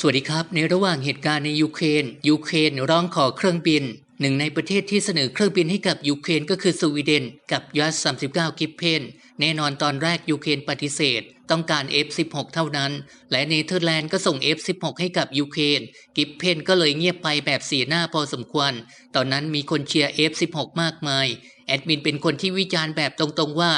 สวัสดีครับ ในระหว่างเหตุการณ์ในยูเครนยูเครนร้องขอเครื่องบิน หนึ่งในประเทศที่เสนอเครื่องบินให้กับยูเครนก็คือสวีเดน กับยัส39 กิปเพนแน่นอนตอนแรกยูเครนปฏิเสธ ต้องการ F16 เท่านั้น และเนเธอร์แลนด์ก็ส่ง F16 ให้กับยูเครนกิปเพนก็เลยเงียบไปแบบเสียหน้าพอสมควร ตอนนั้นมีคนเชียร์ F16 มากมายแอดมินเป็นคนที่วิจารณ์แบบตรงๆว่า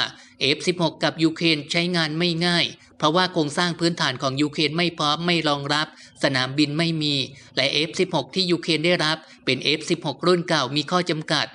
F16 กับยูเครนใช้งานไม่ง่าย เพราะว่าโครงสร้างพื้นฐานของยูเครนไม่พร้อมไม่รองรับ สนามบินไม่มี และ F16 ที่ยูเครนได้รับเป็น F16 รุ่นเก่ามีข้อจำกัด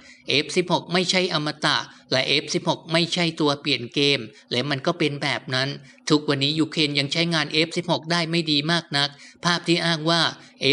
F16 ไม่ใช่อมตะ และ F16 ไม่ใช่ตัวเปลี่ยนเกม และมันก็เป็นแบบนั้น ทุกวันนี้ยูเครนยังใช้งาน F16 ได้ไม่ดีมากนัก ภาพที่อ้างว่า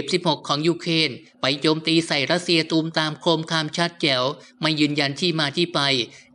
F16 ของยูเครนไปโจมตีใส่รัสเซียตูมตามโครมคามชัดแจ๋ว ไม่ยืนยันที่มาที่ไป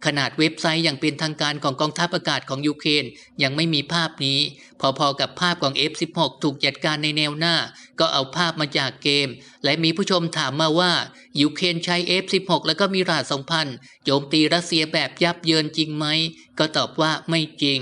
ขนาดเว็บไซต์อย่างเป็นทางการของกองทัพอากาศของยูเครนยังไม่มีภาพนี้ พอๆกับภาพของ F16 ถูกจัดการในแนวหน้า ก็เอาภาพมาจากเกม และมีผู้ชมถามมาว่ายูเครนใช้ F16 แล้วก็มีราด2000โจมตีรัสเซียแบบยับเยินจริงไหม ก็ตอบว่าไม่จริง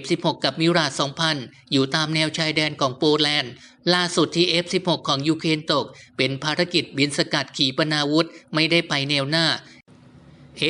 F16 กับมิราด2000อยู่ตามแนวชายแดนของโปแลนด์ล่าสุดที่ F16 ของยูเครนตก เป็นภารกิจบินสกัดขีปนาวุธไม่ได้ไปแนวหน้า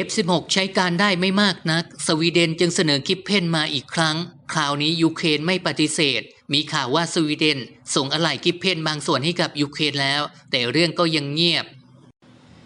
F16 ใช้การได้ไม่มากนัก สวีเดนจึงเสนอคิปเพนมาอีกครั้ง คราวนี้ยูเครนไม่ปฏิเสธ มีข่าวว่าสวีเดน ส่งอะไหล่คิปเพนบางส่วนให้กับยูเครนแล้ว แต่เรื่องก็ยังเงียบ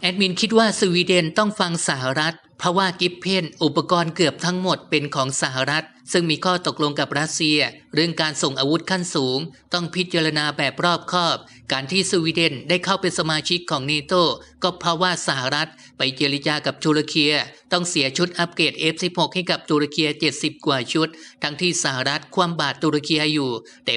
แอดมินคิดว่าสวีเดนต้องฟังสหรัฐ เพราะว่ากิฟเพนอุปกรณ์เกือบทั้งหมดเป็นของสหรัฐ ซึ่งมีข้อตกลงกับรัสเซีย เรื่องการส่งอาวุธขั้นสูง ต้องพิจารณาแบบรอบคอบ การที่สวีเดนได้เข้าเป็นสมาชิกของเนโตก็เพราะว่าสหรัฐไปเจรจากับตุรกีต้องเสียชุดอัปเกรด F16 ให้กับตุรกี70 กว่าชุด ทั้งที่สหรัฐคว่ำบาตรตุรกีอยู่ แต่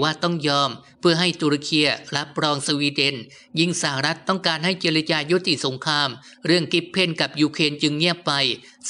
ว่าต้องยอมเพื่อให้ตุรกีรับรองสวีเดน ยิ่งสหรัฐต้องการให้เจรจายุติสงคราม เรื่องกิฟเพนกับยูเครนจึงเงียบไป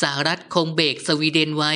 สหรัฐคงเบรกสวีเดนไว้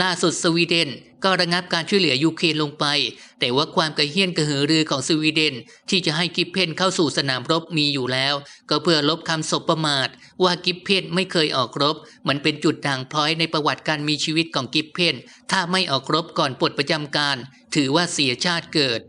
ล่าสุดสวีเดนก็ระงับการช่วยเหลือยูเครนลงไป แต่ว่าความกระเฮี้ยนกระหือรือของสวีเดน ที่จะให้กิฟเพนเข้าสู่สนามรบมีอยู่แล้ว ก็เพื่อลบคำสบประมาท ว่ากิฟเพนไม่เคยออกรบ มันเป็นจุดด่างพร้อยในประวัติการมีชีวิตของกิฟเพนถ้าไม่ออกรบก่อนปลดประจำการ ถือว่าเสียชาติเกิด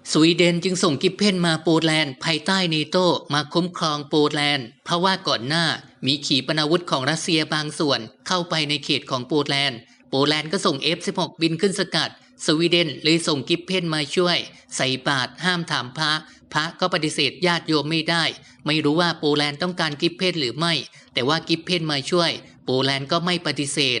สวีเดนจึงส่งกิฟเพนมาโปแลนด์ภายใต้เนโตมาคุ้มครองโปแลนด์เพราะว่าก่อนหน้า มีขีปนาวุธของรัสเซียบางส่วนเข้าไปในเขตของโปแลนด์ โปแลนด์ก็ส่ง F16 บินขึ้นสกัด สวีเดนเลยส่งกิฟเพนมาช่วย ใส่บาตรห้ามถามพระ พระก็ปฏิเสธญาติโยมไม่ได้ ไม่รู้ว่าโปแลนด์ต้องการกิฟเพนหรือไม่ แต่ว่ากิฟเพนมาช่วย โปแลนด์ก็ไม่ปฏิเสธ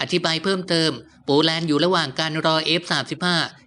อธิบายเพิ่มเติม โปแลนด์อยู่ระหว่างการรอ F35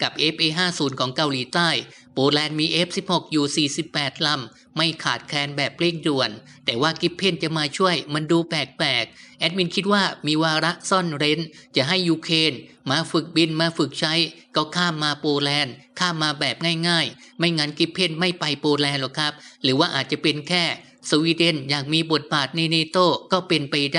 กับ FA50 ของเกาหลีใต้ โปแลนด์มี F16 อยู่ 48 ลำ ไม่ขาดแคลนแบบเร่งด่วน แต่ว่ากิฟเพนจะมาช่วยมันดูแปลกๆ แอดมินคิดว่ามีวาระซ่อนเร้น จะให้ยูเครนมาฝึกบินมาฝึกใช้ ก็ข้ามมาโปแลนด์ ข้ามมาแบบง่ายๆ ไม่งั้นกิฟเพนไม่ไปโปแลนด์หรอกครับ หรือว่าอาจจะเป็นแค่สวีเดนอยากมีบทบาทในเนโตก็เป็นไปไ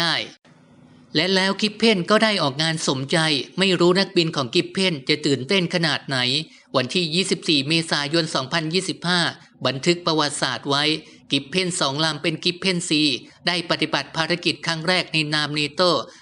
ด้ และแล้วกิฟเพนก็ได้ออกงานสมใจ ไม่รู้นักบินของกิฟเพนจะตื่นเต้นขนาดไหน วันที่ 24 เมษายน 2025 บันทึกประวัติศาสตร์ไว้ กิฟเพนสองลำเป็นกิฟเพนซีได้ปฏิบัติภารกิจครั้งแรกในนามเนโต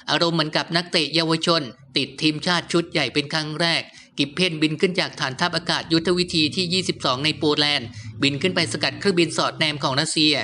อารมณ์เหมือนกับนักเตะเยาวชน ติดทีมชาติชุดใหญ่เป็นครั้งแรก กิฟเพนบินขึ้นจากฐานทัพอากาศยุทธวิธีที่ 22 ในโปแลนด์ บินขึ้นไปสกัดเครื่องบินสอดแนมของรัสเซีย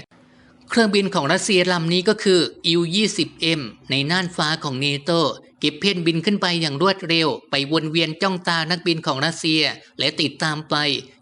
เครื่องบินของรัสเซียลำนี้ก็คือ U-20M ในน่านฟ้าของเนโตกิฟเพนบินขึ้นไปอย่างรวดเร็ว ไปวนเวียนจ้องตานักบินของรัสเซีย และติดตามไป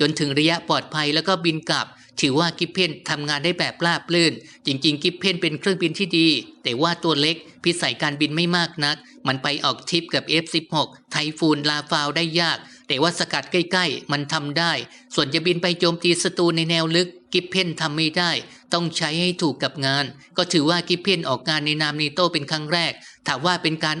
จนถึงระยะปลอดภัยแล้วก็บินกลับ ถือว่ากิฟเพนทำงานได้แบบราบรื่น จริง ๆ กิฟเพนเป็นเครื่องบินที่ดี แต่ว่าตัวเล็กพิสัยการบินไม่มากนัก มันไปออกทริปกับ F16 ไทฟูนลาฟาวได้ยาก แต่ว่าสกัดใกล้ ๆ มันทำได้ ส่วนจะบินไปโจมตีศัตรูในแนวลึก กิฟเพนทำไม่ได้ ต้องใช้ให้ถูกกับงาน ก็ถือว่ากิฟเพนออกงานในนามเนโตเป็นครั้งแรก ถามว่าเป็นการ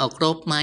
ออกรบไหม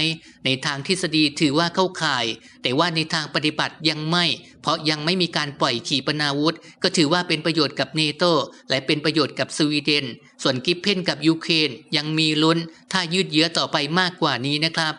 ในทางทฤษฎีถือว่าเข้าข่าย แต่ว่าในทางปฏิบัติยังไม่ เพราะยังไม่มีการปล่อยขีปนาวุธ ก็ถือว่าเป็นประโยชน์กับเนโตและเป็นประโยชน์กับสวีเดน ส่วนกิฟเพนกับยูเครนยังมีลุ้น ถ้ายืดเยื้อต่อไปมากกว่านี้นะครับ